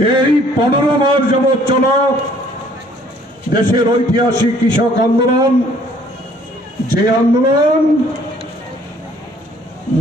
এই পনেরো মাস যাবৎ চলা দেশের ঐতিহাসিক কৃষক আন্দোলন, যে আন্দোলন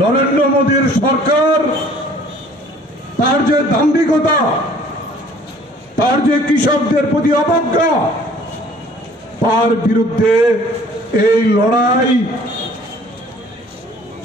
নরেন্দ্র মোদীর সরকার, তার যে দাম্ভিকতা, তার যে কৃষকদের প্রতি অবজ্ঞা, তার বিরুদ্ধে এই লড়াই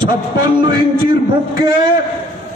ছাপ্পান্ন ইঞ্চির বুককে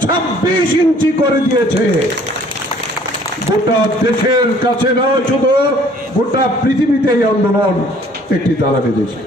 ছাব্বিশ ইঞ্চি করে দিয়েছে। গোটা দেশের কাছে নয় শুধু গোটা পৃথিবীতে এই আন্দোলন একটি তারা বেঁধেছে।